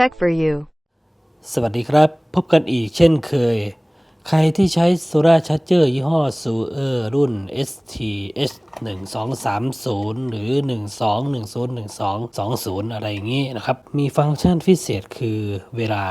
tech for you. สวัสดีครับ พบกันอีกเช่นเคย ใครที่ใช้ Solar Charger ยี่ห้อ s u e r รุ่น STH 1230 หรือ 12101220 อะไรอย่างนี้นะครับ มีฟังก์ชันพิเศษคือเวลา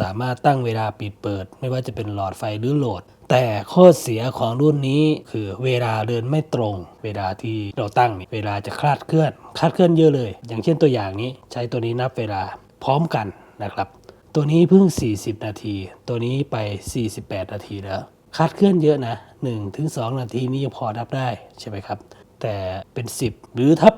สามารถตั้งเวลาปิดเปิด ไม่ว่าจะเป็นหลอดไฟหรือโหลด แต่ข้อเสียของรุ่นนี้คือเวลาเดินไม่ตรง เวลาที่เราตั้งเวลาจะคลาดเคลื่อน คลาดเคลื่อนเยอะเลย อย่างเช่นตัวอย่างนี้ ใช้ตัวนี้นับเวลา พร้อมกันนะครับ ตัวนี้เพิ่ง 40 นาที ตัวนี้ไป 48 นาทีแล้วคาดเคลื่อนเยอะนะ1ถึง2นาทีนี้ยังพอรับได้ใช่ไหมครับ แต่เป็น 10 หรือถ้า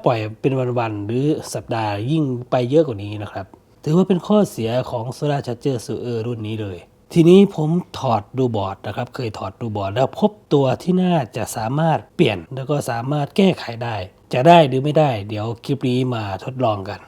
ปล่อยเป็นวันๆหรือสัปดาห์ยิ่งไปเยอะกว่านี้นะครับ ถือว่าเป็นข้อเสียของ Solar Charger s u e r รุ่นนี้เลย ทีนี้ผมถอดดูบอร์ดนะครับ เคยถอดดูบอร์ดแล้วพบตัวที่น่าจะสามารถเปลี่ยนแล้วก็สามารถแก้ไขได้ จะได้หรือไม่ได้ เดี๋ยวคลิปนี้มาทดลองกัน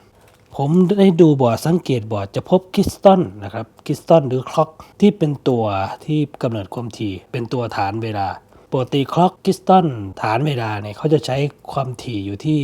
ผมได้ดูบอร์ดสังเกตบอร์ดจะพบคริสตัลนะครับคริสตัลหรือคล็อกที่เป็นตัวที่กำเนิดความถี่เป็นตัวฐานเวลาปกติคล็อกคริสตัลฐานเวลาเนี่ยเขาจะใช้ความถี่อยู่ที่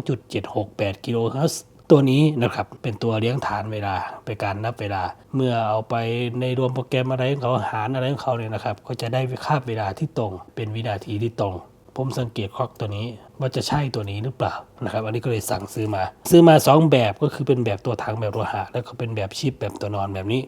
32.768กิโลเฮิรตซ์ตัวนี้นะครับเป็นตัวเลี้ยงฐานเวลาเป็นการนับเวลา เมื่อเอาไปในรวมโปรแกรมอะไรของเขาหารอะไรของเขาเนี่ยนะครับ ก็จะได้ค่าเวลาที่ตรง เป็นวินาทีที่ตรง ผมสังเกตคล็อกตัวนี้ ว่าจะใช่ตัวนี้หรือเปล่านะครับอันนี้ก็เลยสั่งซื้อมา ซื้อมา 2 แบบก็คือเป็นแบบตัวถังแบบโลหะแล้วก็เป็นแบบชิปแบบตัวนอนแบบนี้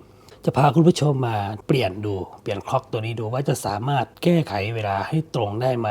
จะพาคุณผู้ชมมาเปลี่ยนดูเปลี่ยนคล็อกตัวนี้ดูว่าจะสามารถแก้ไขเวลาให้ตรงได้ไหม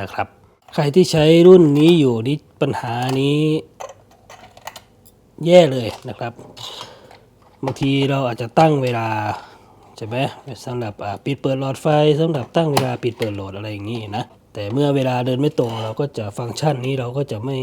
นะครับ ใครที่ใช้รุ่นนี้อยู่นี่ปัญหานี้ แย่เลยนะครับบางทีเราอาจจะตั้งเวลาใช่ไหมสำหรับปิดเปิดหลอดไฟสำหรับตั้งเวลาปิดเปิดโหลดอะไรอย่างนี้นะ แต่เมื่อเวลาเดินไม่ตรงเราก็จะฟังก์ชันนี้เราก็จะไม่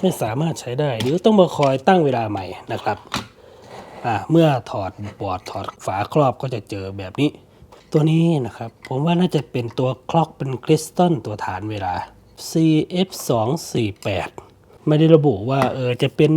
ไม่สามารถใช้ได้ หรือต้องมาคอยตั้งเวลาใหม่นะครับอ่าเมื่อถอดบอร์ดถอดฝาครอบก็จะเจอแบบนี้ ตัวนี้นะครับ ผมว่าน่าจะเป็นตัวคล็อกเป็นคริสตัลตัวฐานเวลา CF248 ไม่ได้ระบุว่าเออจะเป็น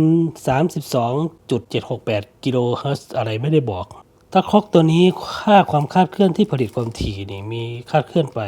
32.768 กิโลเฮิรตซ์อะไรไม่ได้บอก ถ้าคล็อกตัวนี้ค่าความคาดเคลื่อนที่ผลิตความถี่นี่มีคาดเคลื่อนไป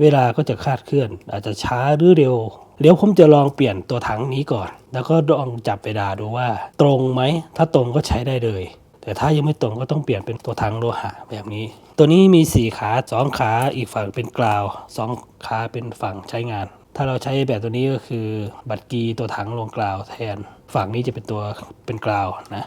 เวลาก็จะคาดเคลื่อน อาจจะช้าหรือเร็วเดี๋ยวผมจะลองเปลี่ยนตัวถังนี้ก่อน แล้วก็ลองจับเวลาดูว่า ตรงไหม ถ้าตรงก็ใช้ได้เลย แต่ถ้ายังไม่ตรงก็ต้องเปลี่ยนเป็นตัวถังโลหะแบบนี้ ตัวนี้มี 4 ขา 2 ขาอีกฝั่งเป็นกราว 2 ขาเป็นฝั่งใช้งาน ถ้าเราใช้แบบตัวนี้ก็คือบัตรกีตัวถังลงกราวแทน ฝั่งนี้จะเป็นตัวเป็นกราวนะ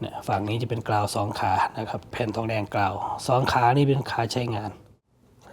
เนี่ยฝั่งนี้จะเป็นกราวสองขานะครับแผ่นทองแดงกราวสองขานี่เป็นขาใช้งาน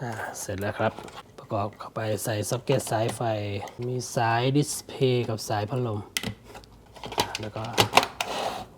อ่าเสร็จแล้วครับ ประกอบเข้าไปใส่ซ็อกเก็ตสายไฟ มีสายดิสเพย์กับสายพัดลม แล้วก็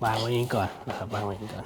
วางไว้นี้ก่อนนะครับวางไว้นี้ก่อน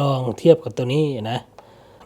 ลองเทียบกับตัวนี้นะ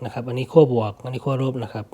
นะครับ อันนี้ขั้วบวก อันนี้ขั้วลบนะครับ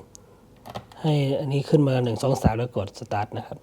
ให้อันนี้ขึ้นมา 1 2 3 แล้วกดสตาร์ทนะครับ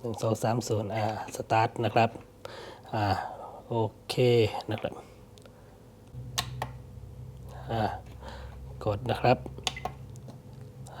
หนึ่งสองสามศูนย์อ่าสตาร์ทนะครับ อ่าโอเคนะครับอ่ากดนะครับ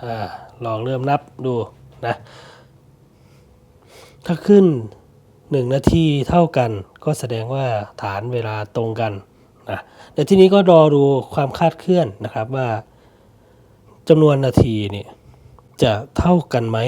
อ่าลองเริ่มนับดูนะถ้าขึ้นหนึ่งนาทีเท่ากัน ก็แสดงว่าฐานเวลาตรงกันนะเดี๋ยวทีนี้ก็รอดูความคาดเคลื่อนนะครับว่าจำนวนนาทีนี่จะเท่ากันไหม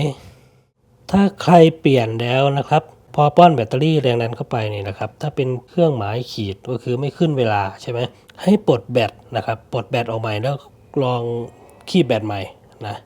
ถ้าใครเปลี่ยนแล้วนะครับ พอป้อนแบตเตอรี่แรงดันเข้าไปนี่นะครับ ถ้าเป็นเครื่องหมายขีดก็คือไม่ขึ้นเวลาใช่ไหมให้ปลดแบตนะครับปลดแบตออกใหม่แล้วลองคีบแบตใหม่นะ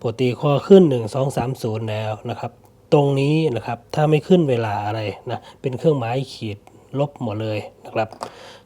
ปกติข้อขึ้น 1 2 3 0 แล้วนะครับ ตรงนี้นะครับถ้าไม่ขึ้นเวลาอะไรนะเป็นเครื่องหมายขีดลบหมดเลยนะครับ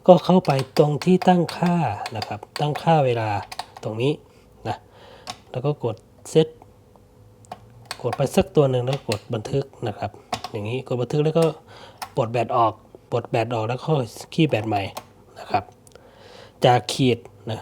ก็เข้าไปตรงที่ตั้งค่านะครับ ตั้งค่าเวลาตรงนี้นะแล้วก็กดเซต กดไปสักตัวหนึ่งแล้วกดบันทึกนะครับ อย่างนี้กดบันทึกแล้วก็ปลดแบตออกปลดแบตออกแล้วก็คีย์แบตใหม่นะครับ จากขีดนะ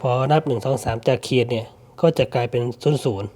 พอนับ 1 2 3 จากขีดเนี่ยก็จะกลายเป็นศูนย์ศูนย์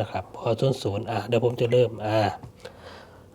นะครับพอศูนย์ศูนย์อะเดี๋ยวผมจะเริ่มอ่า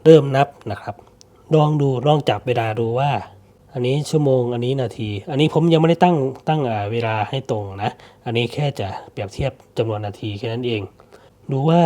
เริ่มนับนะครับ ลองดูลองจับเวลาดูว่า อันนี้ชั่วโมงอันนี้นาที อันนี้ผมยังไม่ได้ตั้งตั้งเวลาให้ตรงนะ อันนี้แค่จะเปรียบเทียบจำนวนนาทีแค่นั้นเอง ดูว่า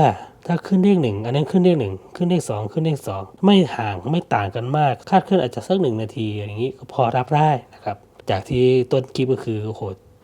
ถ้าขึ้นเลขหนึ่งอันนั้นขึ้นเลขหนึ่งขึ้นเลขสองขึ้นเลขสองไม่ห่างไม่ต่างกันมาก คาดเคลื่อนอาจจะสักหนึ่งนาทีอย่างนี้ก็พอรับได้นะครับ จากที่ต้นคลิปก็คือโอ้โห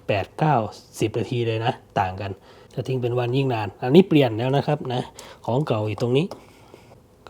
แปดเก้าสิบนาทีเลยนะ ต่างกันถ้าทิ้งเป็นวันยิ่งนาน อันนี้เปลี่ยนแล้วนะครับนะของเก่าอยู่ตรงนี้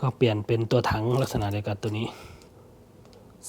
ก็เปลี่ยนเป็นตัวถังลักษณะเดียวกันตัวนี้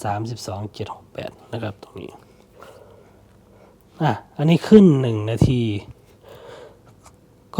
สามสิบสองเจ็ดหกแปดนะครับตรงนี้อะอันนี้ขึ้นหนึ่งนาที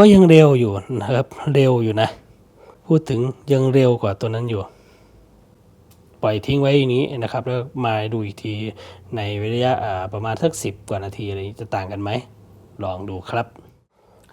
ก็ยังเร็วอยู่นะครับ เร็วอยู่นะ พูดถึงยังเร็วกว่าตัวนั้นอยู่ ปล่อยทิ้งไว้อย่างนี้นะครับ แล้วมาดูอีกทีในระยะประมาณสักสิบกว่านาทีอะไรนี้จะต่างกันไหม ลองดูครับ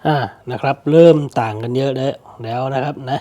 อ่านะครับ เริ่มต่างกันเยอะแล้วแล้วนะครับนะ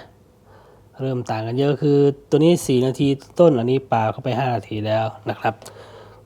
เริ่มต่างกันเยอะคือตัวนี้ 4 นาทีต้นอันนี้ปาเข้าไป 5 นาทีแล้วนะครับ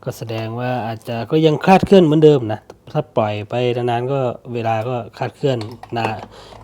ก็แสดงว่าอาจจะก็ยังคลาดเคลื่อนเหมือนเดิมนะ ถ้าปล่อยไปนานๆก็เวลาก็คลาดเคลื่อนนา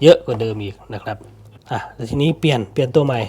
เยอะกว่าเดิมอีกนะครับอะแล้วทีนี้เปลี่ยนเปลี่ยนตัวใหม่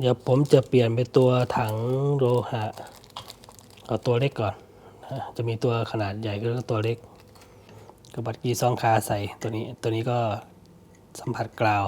เดี๋ยวผมจะเปลี่ยนเป็นตัวถังโลหะเอาตัวเล็กก่อนนะจะมีตัวขนาดใหญ่ก็ตัวเล็กกระบัดกีซองคาใส่ตัวนี้ตัวนี้ก็สัมผัสกราว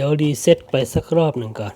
ดี๋ยวรีเซ็ตไปสักรอบหนึ่งก่อน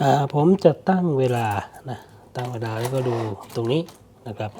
อ่าผมจะตั้งเวลานะ ตั้งเวลาแล้วก็ดูตรงนี้นะครับ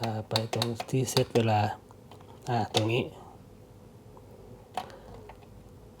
อ่าไปตรงที่เซตเวลาอ่าตรงนี้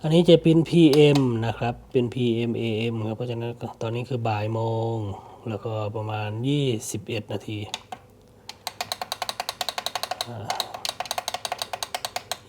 อันนี้จะเป็น PM นะครับ เป็น PM AM ครับ เพราะฉะนั้นตอนนี้คือบ่ายโมง แล้วก็ประมาณ 21 นาที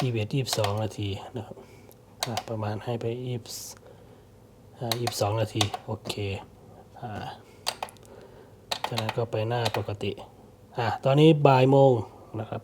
ยี่สิบเอ็ดยี่สิบสองนาทีนะครับประมาณให้ไปยี่สิบสองนาที โอเคอ่าจากนั้นก็ไปหน้าปกติอ่าตอนนี้บ่ายโมงนะครับ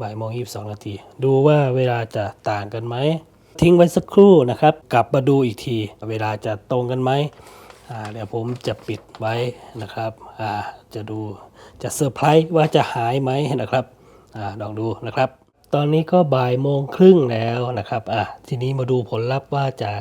บ่ายโมงยี่สิบสองนาที ดูว่าเวลาจะต่างกันไหม ทิ้งไว้สักครู่นะครับ กลับมาดูอีกที เวลาจะตรงกันไหมเดี๋ยวผมจะปิดไว้นะครับจะดูจะเซอร์ไพรส์ว่าจะหายไหมนะครับอลองดูนะครับ ตอนนี้ก็บ่ายโมงครึ่งแล้วนะครับทีนี้มาดูผลลัพธ์ว่าจะ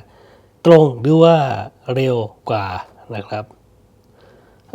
ตรงหรือว่าเร็วกว่านะครับ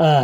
อ่า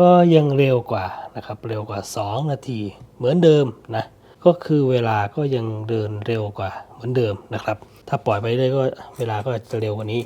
ก็ยังเร็วกว่านะครับเร็วกว่า 2 นาทีเหมือนเดิมนะก็คือเวลาก็ยังเดินเร็วกว่าเหมือนเดิมนะครับ ถ้าปล่อยไปได้ก็เวลาก็จะเร็วกว่านี้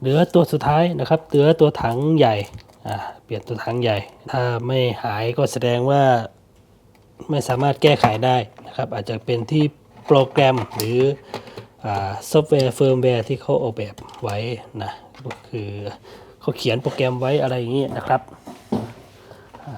เหลือตัวสุดท้ายนะครับเหลือตัวถังใหญ่อ่าเปลี่ยนตัวถังใหญ่ ถ้าไม่หายก็แสดงว่าไม่สามารถแก้ไขได้นะครับ อาจจะเป็นที่โปรแกรมหรือซอฟต์แวร์เฟิร์มแวร์ที่เขาออกแบบไว้นะก็คือเขาเขียนโปรแกรมไว้อะไรอย่างนี้นะครับ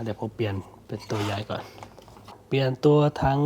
เดี๋ยวผมเปลี่ยนเป็นตัวใหญ่ก่อน เปลี่ยนตัวถัง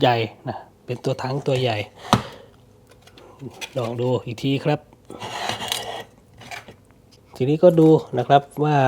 ใหญ่นะเป็นตัวถังตัวใหญ่ ลองดูอีกทีครับ ทีนี้ก็ดูนะครับว่า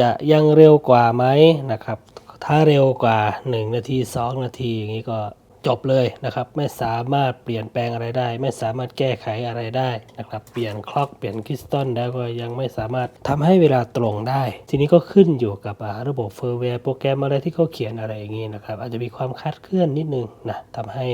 จะยังเร็วกว่าไหมนะครับ ถ้าเร็วกว่า 1 นาที 2 นาทีอย่างนี้ก็จบเลยนะครับ ไม่สามารถเปลี่ยนแปลงอะไรได้ ไม่สามารถแก้ไขอะไรได้นะครับ เปลี่ยนคล็อกเปลี่ยนคริสตัลแล้วก็ยังไม่สามารถทำให้เวลาตรงได้ ทีนี้ก็ขึ้นอยู่กับระบบเฟิร์มแวร์โปรแกรมอะไรที่เขาเขียนอะไรอย่างนี้นะครับ อาจจะมีความคลาดเคลื่อนนิดนึงนะทำให้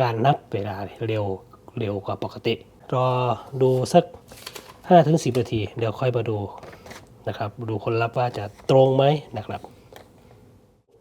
การนับเวลาเร็ว เร็วกว่าปกติ รอดูสัก5ถึง10 นาที เดี๋ยวค่อยมาดูนะครับ ดูผลลัพธ์ว่าจะตรงไหมนะครับ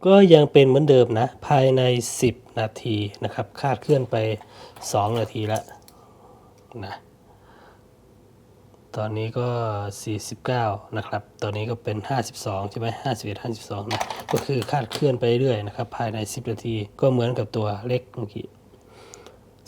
ก็ยังเป็นเหมือนเดิมนะ ภายใน 10 นาทีนะครับ คาดเคลื่อนไป 2 นาทีแล้วนะตอนนี้ก็ 49 นะครับ ตอนนี้ก็เป็น 52 ใช่ไหม51 52 นะ ก็คือคาดเคลื่อนไปเรื่อยนะครับ ภายใน 10 นาที ก็เหมือนกับตัวเล็กเมื่อกี้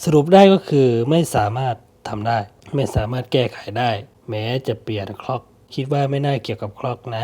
สรุปได้ก็คือไม่สามารถทำได้ ไม่สามารถแก้ไขได้ แม้จะเปลี่ยนคล็อก คิดว่าไม่น่าเกี่ยวกับคล็อกนะ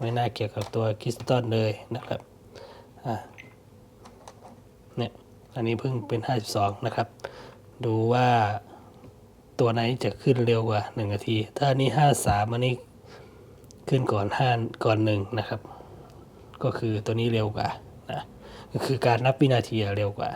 ไม่น่าเกี่ยวกับตัวคริสตัลเลยนะครับอะเนี่ยอันนี้เพิ่งเป็น 52 นะครับ ดูว่าตัวไหนจะขึ้นเร็วกว่า 1 นาที ถ้าอันนี้ 53 อันนี้ขึ้นก่อน 5 ก่อน 1 นะครับ ก็คือตัวนี้เร็วกว่านะก็คือการนับวินาทีเร็วกว่า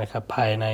นะครับภายใน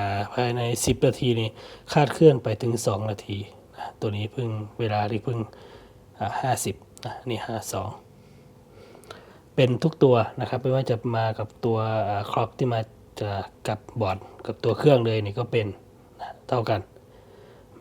าภายใน 10 นาทีนี้คาดเคลื่อนไปถึง 2 นาทีนะตัวนี้เพิ่งเวลาที่เพิ่ง 50นะนี่ 52 เป็นทุกตัวนะครับไม่ว่าจะมากับตัวคล็อกที่มาจะกับบอร์ดกับตัวเครื่องเลยนี่ก็เป็นนะเท่ากัน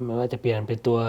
ไม่ว่าจะเปลี่ยนเป็นตัว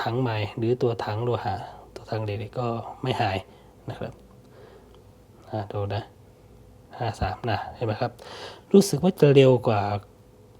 ถังใหม่ หรือตัวถังโลหะตัวถังเหล็กก็ไม่หายนะครับดูนะ53นะเห็นไหมครับ รู้สึกว่าจะเร็วกว่า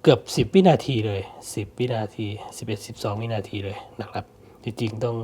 เกือบ 10 วินาทีเลย 10 วินาที 11 12 วินาทีเลยนะครับ จริงๆต้อง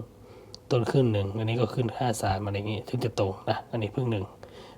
ต้นขึ้นหนึ่งอันนี้ก็ขึ้น 53อะไรอย่างงี้ถึงจะตรงนะอันนี้เพิ่งหนึ่ง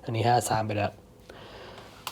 อันนี้ 53 ไปแล้ว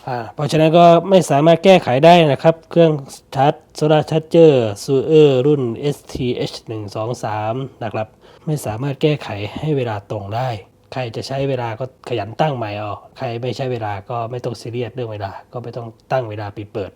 อ่าเพราะฉะนั้นก็ไม่สามารถแก้ไขได้นะครับ เครื่องชาร์จโซลาร์ชาร์เจอร์ซูเออร์รุ่น STH 1 2 3นะครับ ไม่สามารถแก้ไขให้เวลาตรงได้ ใครจะใช้เวลาก็ขยันตั้งใหม่เอาใครไม่ใช้เวลาก็ไม่ต้องซีเรียสเรื่องเวลา ก็ไม่ต้องตั้งเวลาปิดเปิด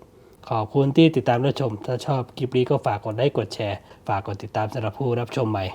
ขอบคุณที่ติดตามรับชม ถ้าชอบคลิปนี้ก็ฝากกดไลค์กดแชร์ ฝากกดติดตามสำหรับผู้รับชมใหม่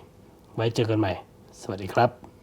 ไว้เจอกันใหม่ สวัสดีครับ